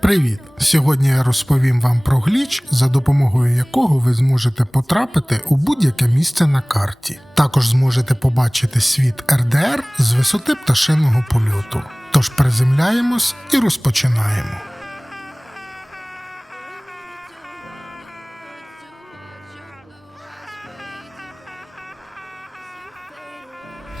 Привіт! Сьогодні я розповім вам про гліч, за допомогою якого ви зможете потрапити у будь-яке місце на карті. Також зможете побачити світ РДР з висоти пташиного польоту. Тож приземляємось і розпочинаємо.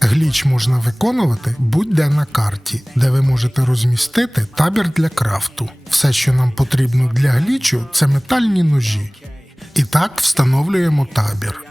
Гліч можна виконувати будь-де на карті, де ви можете розмістити табір для крафту. Все, що нам потрібно для глічу, це метальні ножі. І так встановлюємо табір.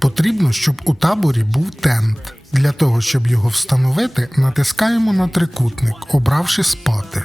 Потрібно, щоб у таборі був тент. Для того, щоб його встановити, натискаємо на трикутник, обравши спати.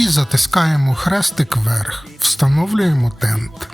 І затискаємо хрестик вверх. Встановлюємо тент.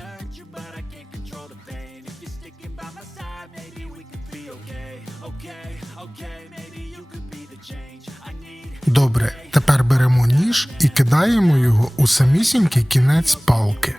Добре, тепер беремо ніж і кидаємо його у самісінький кінець палки.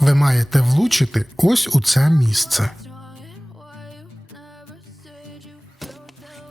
Ви маєте влучити ось у це місце.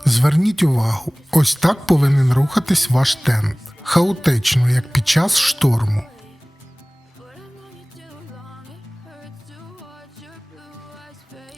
Зверніть увагу, ось так повинен рухатись ваш тент. Хаотично, як під час шторму.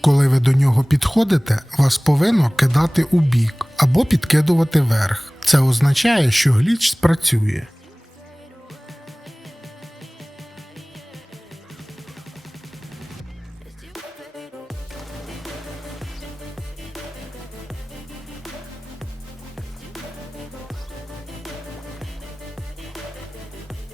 Коли ви до нього підходите, вас повинно кидати у бік або підкидувати вверх. Це означає, що гліч спрацює.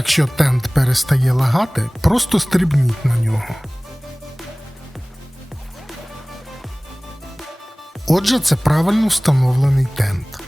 Якщо тент перестає лагати, просто стрибніть на нього. Отже, це правильно встановлений тент.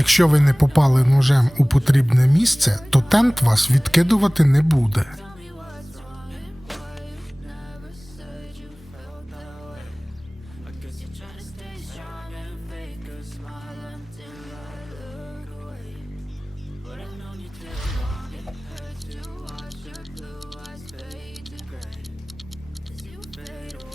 Якщо ви не попали ножем у потрібне місце, то тент вас відкидувати не буде.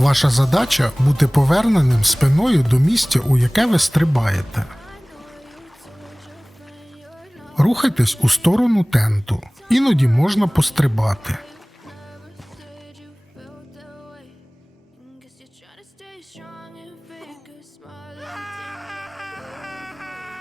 Ваша задача бути поверненим спиною до місця, у яке ви стрибаєте. Рухайтесь у сторону тенту. Іноді можна пострибати.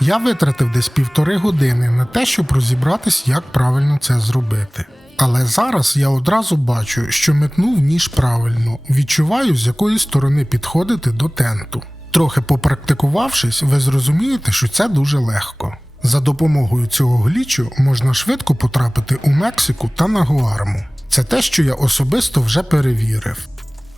Я витратив десь півтори години на те, щоб розібратись, як правильно це зробити. Але зараз я одразу бачу, що метнув ніж правильно, відчуваю, з якої сторони підходити до тенту. Трохи попрактикувавшись, ви зрозумієте, що це дуже легко. За допомогою цього глічу можна швидко потрапити у Мексику та на Гуарму. Це те, що я особисто вже перевірив.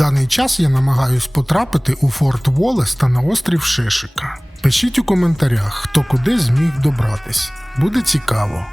Даний час я намагаюсь потрапити у Форт Волес та на острів Шишика. Пишіть у коментарях, хто куди зміг добратись. Буде цікаво.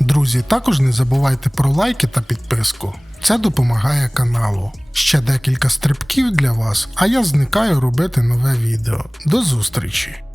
Друзі, також не забувайте про лайки та підписку. Це допомагає каналу. Ще декілька стрибків для вас, а я зникаю робити нове відео. До зустрічі!